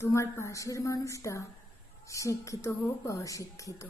তোমার পাশের মানুষটা শিক্ষিত হোক বা অশিক্ষিত।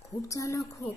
খুব চালাক হোক,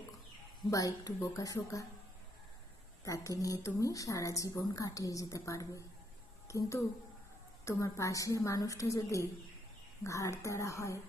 বা একটু বোকাশোকা। তাকে নিয়ে তুমি সারা জীবন কাটিয়ে যেতে পারবে। কিন্তু তোমার পাশের মানুষটা যদি ঘাড় তারা হয়,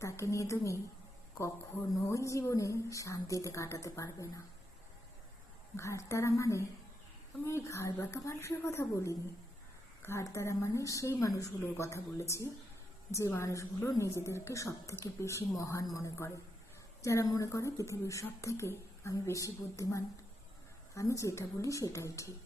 তাকে নিয়ে তুমি কখনোই জীবনে শান্তিতে কাটাতে পারবে না। ঘাড় তারা মানে আমি ওই ঘাড় বাঁকা মানুষের কথা বলিনি। ঘাড় তারা মানে সেই মানুষগুলোর কথা বলেছি, যে মানুষগুলো নিজেদেরকে সব থেকে বেশি মহান মনে করে। যারা মনে করে পৃথিবীর সব থেকে আমি বেশি বুদ্ধিমান, আমি যেটা বলি সেটাই ঠিক।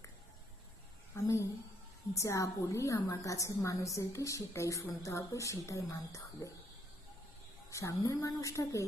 আমি যা বলি আমার কাছের মানুষদেরকে সেটাই শুনতে হবে, সেটাই মানতে হবে। সামনের মানুষটাকে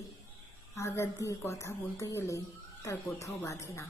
আঘাত দিয়ে কথা বলতে গেলে তার কোথাও বাধে না।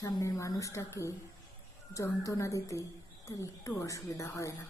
সামনের মানুষটাকে যন্ত্রণা দিতে তার একটু অসুবিধা হয় না